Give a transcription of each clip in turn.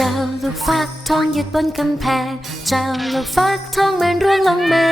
จ้าลูกฟักทองหยุดบนกำแพง เจ้าลูกฟักทองมันร่วงลงมา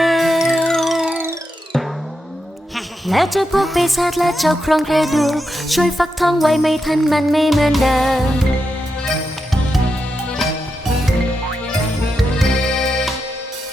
และเจ้าพวกปีศาจและเจ้าโครงกระดูกช่วยฟักทองไว้ไม่ทันมันไม่เหมือนเดิม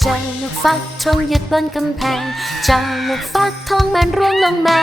เจ้าลูกฟักทองหยุดบนกำแพง เจ้าลูกฟักทองมันร่วงลงมา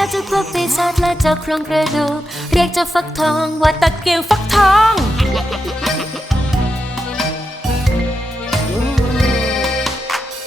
และเจ้าพวกปีศาจและเจ้าโครงกระดูกเรียกเจ้าฟักทองว่าตะเกียงฟักทอง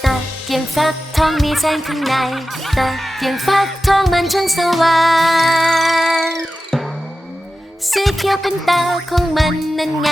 ตะเกียงฟักทองมีแสงข้างในตะเกียงฟักทองมันช่างสว่างสีเขียวเป็นตาของมันนั่นไง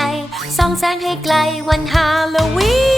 ส่องแสงให้ไกลวันฮาโลวีน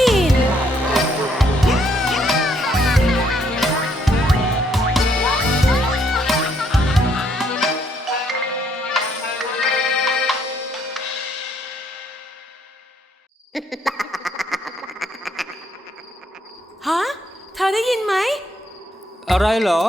เหรอ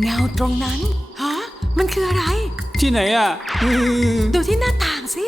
เงาตรงนั้น ฮะ มันคืออะไร ที่ไหนอะอืมดูที่หน้าต่างสิ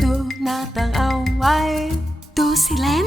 ดูหน้าต่างเอาไว้ ดูสิเลน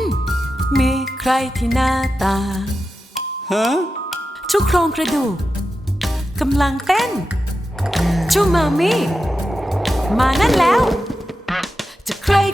มีใครที่หน้าต่าง ฮะ ชุกโครงกระดูกกำลังเต้น ชูมามี่มานั่นแล้วจะใคร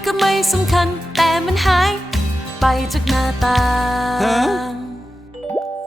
ก็ไม่สำคัญ แต่มันหาย ไปจากหน้าต่าฮะง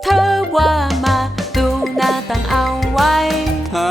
เธอว่ามาดูหน้าต่างเอาไว้ ฮะ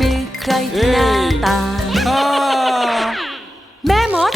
มีใครที่หน้าต่าง ฮ่า แม่มด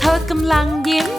เธอกำลังยิ้ม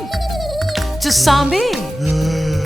เจะซอมบี้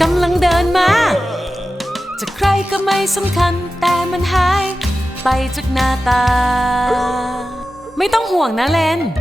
กำลังเดินมา จะใครก็ไม่สำคัญ แต่มันหาย ไปจากหน้าตา ไม่ต้องห่วงนะเลนดูห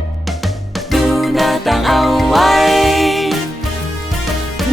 น้าต่างเอาไว้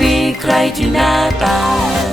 มีใครที่หน้าต่าง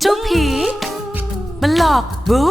เจ้าผี มันหลอกบู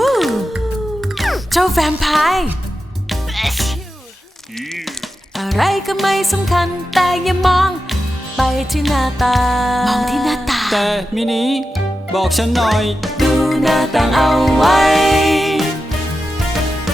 เจ้าแวมไพร์อะไรก็ไม่สำคัญแต่อย่ามอง ไปที่หน้าตางมองที่หน้าต่างแต่มินิบอกฉันหน่อย ดูหน้าต่างเอาไว้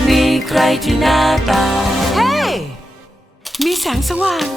มีใครที่หน้าต่างเฮ้ มีแสงสว่าง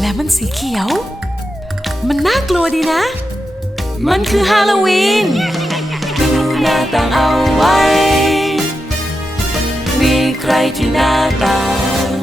และมันสีเขียว มันน่ากลัวดีนะ มันคือฮาโลวีนดูหน้าต่างเอาไว้ มีใครที่หน้าต่าง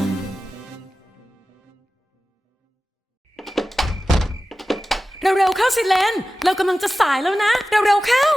เร็วๆเข้าสิเลน เรากำลังจะสายแล้วนะ เร็วๆเข้า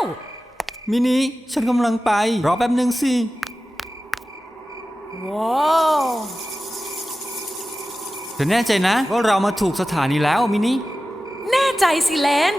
มินิฉันกำลังไป รอแป๊บหนึ่งสิ ว้าว เธอแน่ใจนะว่าเรามาถูกสถานีแล้วมินิแน่ใจสิเลน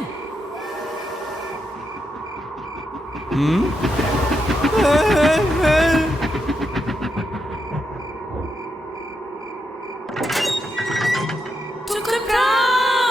ทุกคนพร้อ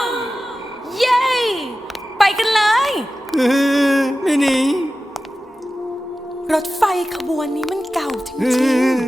ม เย้ ไปกันเลยเออมินิ รถไฟขบวนนี้มันเก่าจเอริงอ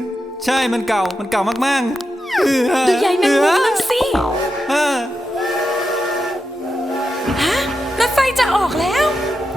ใช่มันเก่ามันเก่ามากๆเออๆ ดูใหญ่แมงมุมนั่นสิเออฮะรถไฟจะออกแล้ว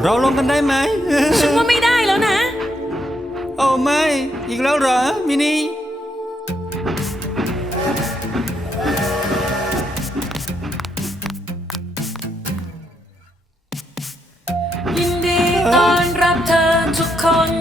เราลงกันได้ไหมเออฉันว่าไม่ได้แล้วนะ โอ้ไม่ อีกแล้วเหรอ มินิยินดีต้อนรับเธอทุกคน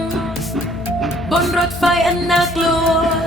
บนรถไฟอันน่ากลัว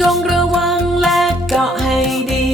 จงระวังและเกาะให้ดี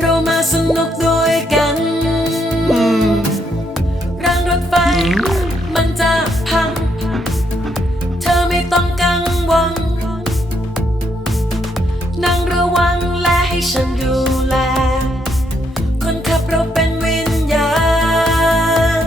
เรามาสนุกด้วยกันรางรถไฟ มันจะพัง เธอไม่ต้องกังวลนั่งระวังและให้ฉันดูแล คนขับเราเป็นวิญญาณ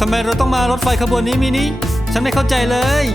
ทำไมเราต้องมารถไฟขบวนนี้มินิฉันไม่เข้าใจเลย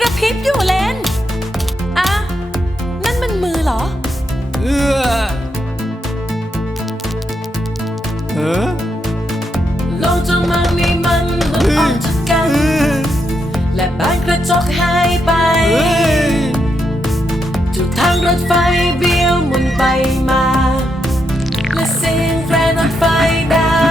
กระพริบอยู่เลนอะนั่นมันมือเหรอเอ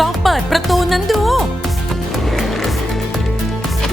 ลองเปิดประตูนั้นดู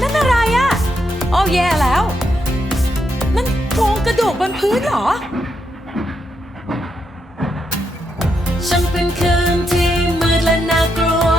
นั่นอะไรอะโอ้แย่แล้วนั่นโครงกระดูกบนพื้นเหรอช่างเป็นคืนที่มืดและน่ากลัว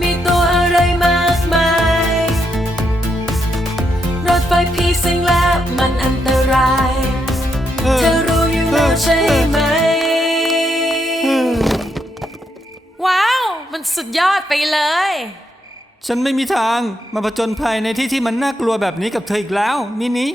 มีตัวอะไรมากมาย รถไฟพีสิงและมันอันตราย เธอรู้อยู่แล้วใช่ไหม ดยอดไปเลย ฉันไม่มีทางมาผจญภัยในที่ที่มันน่ากลัวแบบนี้กับเธออีกแล้ว มินิ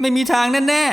ไม่มีทางแน่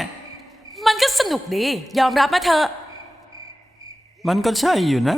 มันก็สนุกดี ยอมรับมาเถอะ ๆมันก็ใช่อยู่นะ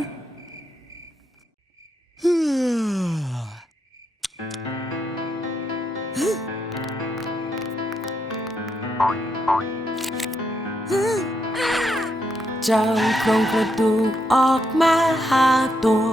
เจ้าโครงกระดูกออกมาหาตัว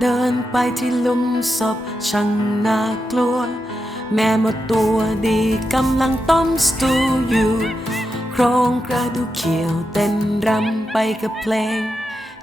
เดินไปที่ลุมศพช่างน่ากลัว แม่หมดตัวดีกำลังต้มสตูอยู่ โครงกระดูกเขียวเต้นรำไปกับเพลง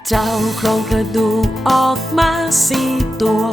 เจ้าโครงกระดูกออกมาสี่ตัว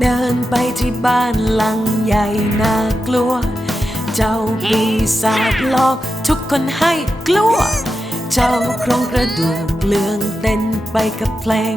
เดินไปที่บ้านหลังใหญ่น่ากลัว เจ้าปีศาจหลอกทุกคนให้กลัว เจ้าโครงกระดูกเลืองเต้นไปกับเพลง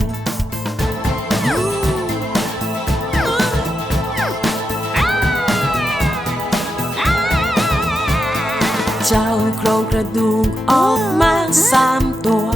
เจ้าโครงกระดูกออกมาสามตัว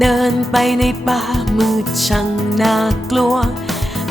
เดินไปในป่ามืดช่างน่ากลัว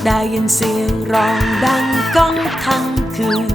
ได้ยินเสียงร้องดังก้องทั้งคืน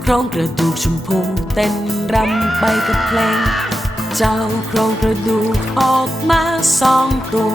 โครงกระดูกชมพูเต้นรำไปกับเพลง เจ้าโครงกระดูกออกมาสองตัว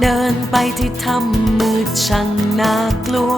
เดินไปที่ถ้ำมืดช่างน่ากลัว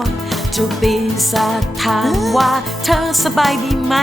จูปีศาจถามว่าเธอสบายดีไหม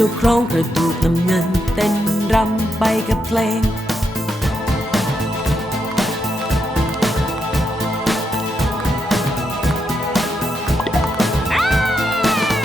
จ้าโครงกระดูกน้ำเงินเต้นรำไปกับเพลง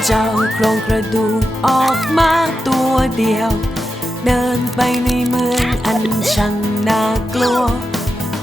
เจ้าโครงกระดูกออกมาตัวเดียว เดินไปในเมืองอันช่างน่ากลัว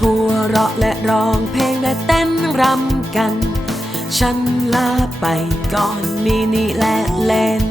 หัวเราะและร้องเพลงและเต้นรำกัน ฉันลาไปก่อนมินิและเลน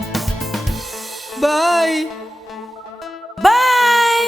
บายบาย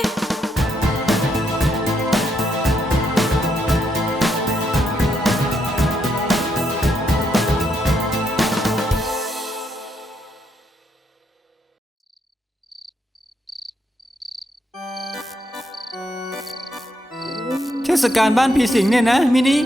เทศกาลบ้านผีสิงเนี่ยนะมินิ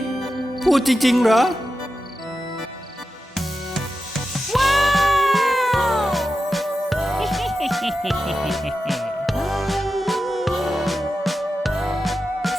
พูดจริง ๆ เหรอ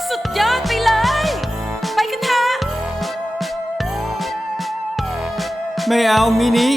สุดยอดไปเลย ไปกันเถอะไม่เอามินิ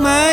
ไม่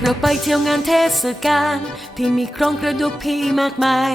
เราไปเที่ยวงานเทศกาลที่มีโครงกระดูกพี่มากมาย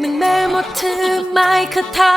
หนึ่งแม่หมดถือไม้คาถา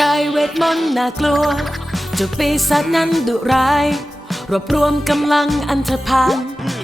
รายเวทมนต์น่ากลัวเจ้าปีศาจนั้นดุร้าย รวบรวมกำลังอันธพาล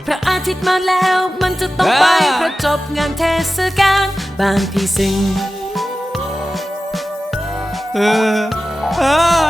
พระอาทิตย์มาแล้วมันจะต้องไปอ่าประจบงานเทศกาลบ้านพี่สิงเออเออ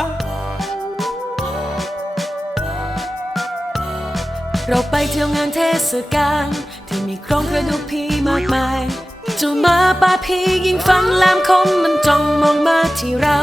เราไปเที่ยวงานเทศกาลที่มีโครงกระดูกพี่มากมายเจ้ามาป่าพี่ยิงฟันแหลมคมมันจ้องมองมาที่เรา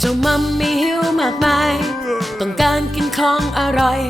เจ้ามัมมีหิวมากมายต้องการกิน ของอร่อย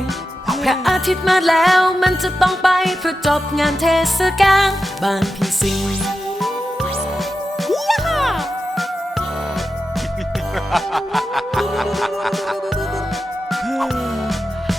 พระอาทิตย์มาแล้วมันจะต้องไปประจบงานเทศกาลบ้านพี่สิง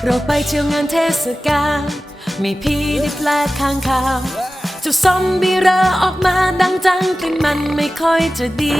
เราไปเที่ยวงานเทศกาลมีพี่ได้แปลกข้างข่าวเจ้าซอมบี้เรอออกมาดังจังกลิ่นมันไม่ค่อยจะดี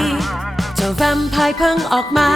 เจ้าแวมไพร์เพิ่งออกมา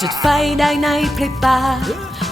จุดไฟได้ในพริบตา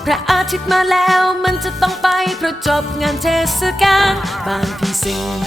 พระอาทิตย์มาแล้วมันจะต้องไปเพราะจบงานเทศกาลบ้านพี่สิง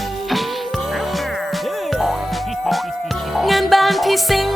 งานบ้านพี่สิง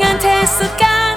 งานเทศกาล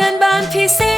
งานบ้านพี่สิง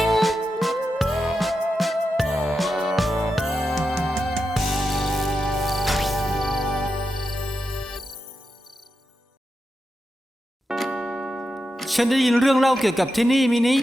ฉันได้ยินเรื่องเล่าเกี่ยวกับที่นี่มินิ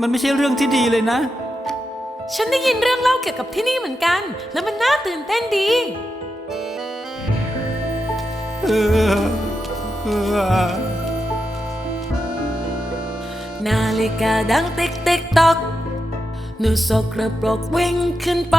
มันไม่ใช่เรื่องที่ดีเลยนะ ฉันได้ยินเรื่องเล่าเกี่ยวกับที่นี่เหมือนกัน แล้วมันน่าตื่นเต้นดี เออเออนาฬิกาดังติ๊กติ๊กตอกหนูสกระปรกวิ่งขึ้นไป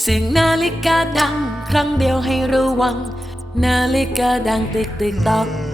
เสียงนาฬิกาดัง ครั้งเดียวให้ระวัง นาฬิกาดังติ๊กติ๊กตอกอ่าอ่า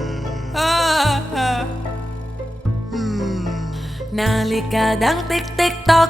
นาฬิกาดังติ๊กติ๊กตอก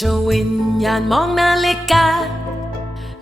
จะวิญญาณมองนาฬิกา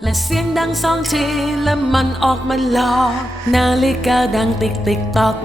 และเสียงดังสองทีและมันออกมาหลอกนาฬิกาดังติ๊กติ๊กตอก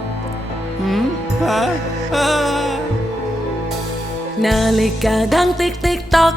นาฬิกาดังติ๊กติ๊กตอก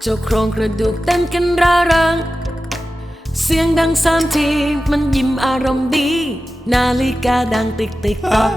เจ้าโครงกระดูกเต้นกันร่าเริงเสียงดังสามทีมันยิ้มอารมณ์ดี นาฬิกาดังติ๊กติ๊กตอก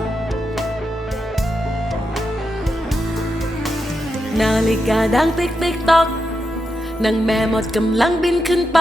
นาฬิกาดังติ๊กติ๊กตอกนางแม่หมดกำลังบินขึ้นไป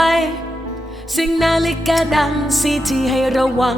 เสียงนาฬิกาดังสีที่ให้ระวัง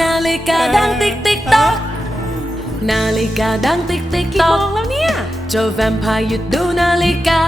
นาฬิกาดังติ๊กติ๊กตอกนาฬิกาดังติ๊กติ๊กตอกกี่โมงแล้วเนี่ยเจ้าแวมไพร์หยุดดูนาฬิกา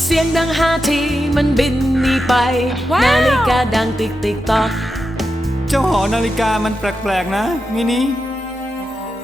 เสียงดังห้าทีมันบินหนีไป นาฬิกาดังติ๊กติ๊กตอก เจ้าหอนาฬิกามันแปลกๆนะมินิ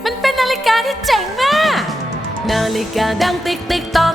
มันเป็นนาฬิกาที่เจ๋งมาก นาฬิกาดังติ๊กติ๊กตอก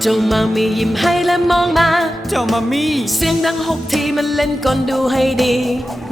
เจ้ามามียิ้มให้และมองมา เจ้ามามี่เสียงดังหกทีมันเล่นกลดูให้ดี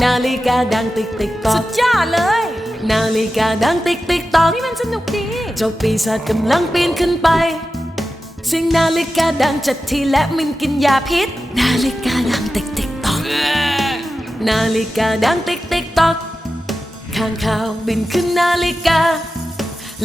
นาฬิกาดังติ๊กติ๊กตอกสุดยอดเลย นาฬิกาดังติ๊กติ๊กตอกนี่มันสนุกดี เจ้าปีศาจกำลังปีนขึ้นไปเสียงนาฬิกาดังจัดทีและมินกินยาพิษ นาฬิกาดังติ๊กติ๊กตอก นาฬิกาดังติ๊กติ๊กตอกข้างข่าวบินขึ้นนาฬิกา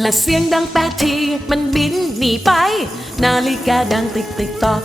และเสียงดังแปดทีมันบินหนีไป นาฬิกาดังติ๊กติ๊กตอก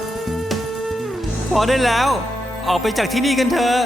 พอได้แล้ว ออกไปจากที่นี่กันเถอะ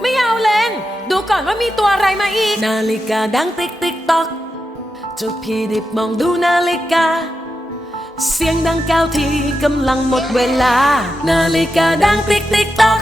ไม่เอาเลนดูก่อนว่ามีตัวอะไรมาอีก นาฬิกาดังติ๊กติ๊กตอกเจ้าพี่ดิบมองดูนาฬิกา เสียงดังเก้าทีกำลังหมดเวลา นาฬิกาดังติ๊กติ๊กตอก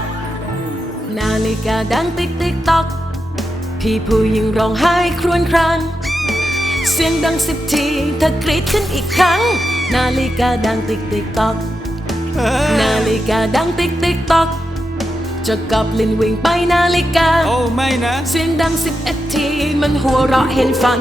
นาฬิกาดังติ๊กติ๊กตอก พี่ผู้หญิงร้องไห้ครวญคราง เสียงดังสิบทีเธอกรีดขึ้นอีกครั้ง นาฬิกาดังติ๊กติ๊กตอก นาฬิกาดังติ๊กติ๊กตอกเจะกอบลินวิ่งไปนาฬิกา โอ้ไม่นะ เสียงดังสิบเอ็ดทีมันหัวเราะเห็นฝัน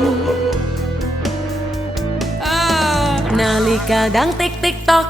อ่านาฬิกาดังติ๊กติ๊กตอก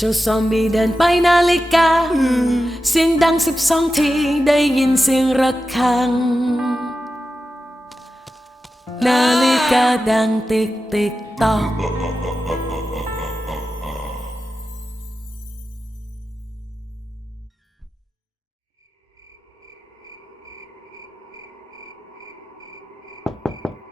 เจ้าซอมบี้เดินไปนาฬิกา เสียงดังสิบสองทีได้ยินเสียงระฆัง นาฬิกาดังติ๊กติ๊กตอก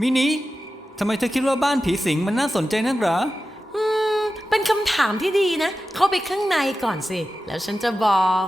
มินิทำไมเธอคิดว่าบ้านผีสิงมันน่าสนใจนักหรออืม เป็นคำถามที่ดีนะ เข้าไปข้างในก่อนสิ แล้วฉันจะบอก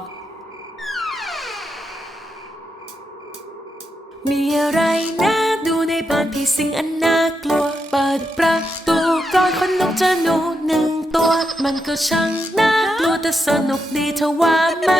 มีอะไรน่าดูในบ้านผีสิงอันน่ากลัว เปิดประตูก่อนคนนกจะหนูหนึ่งตัว มันก็ช่างน่ากลัวแต่สนุกดีเธอว่าไหม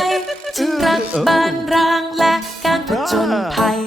ฉันรักบ้านร้างและการผจญภัย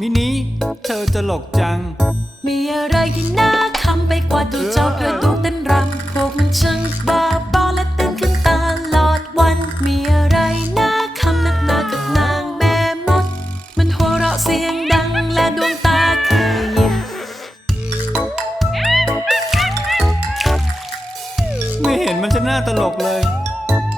มินิเธอตลกจัง มีอะไรที่น่า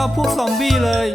ชอบพวกซอมบี้เลย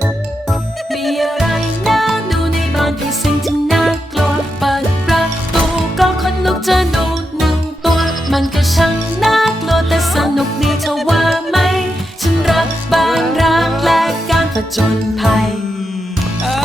มีอะไรน่าดูในบ้านที่สิ่งที่น่ากลัวเปิดประตูก็คนลุกจะดูหนึ่งตัว มันก็ช่างน่ากลัวแต่สนุกดีเธอว่าไหม ฉันรักบ้านร้างและการผจญภัยอ่า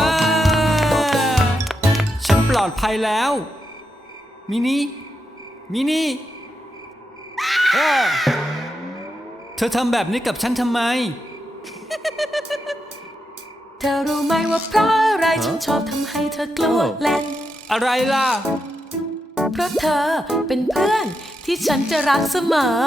ฉันปลอดภัยแล้ว มินิ มินิอ่าเธอทำแบบนี้กับฉันทำไม เธอรู้ไหมว่าเพราะอะไรฉันชอบทำให้เธอกลัวเล่น อะไรล่ะ เพราะเธอเป็นเพื่อนที่ฉันจะรักเสมอ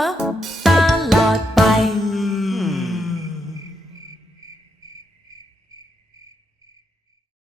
ตลอดไป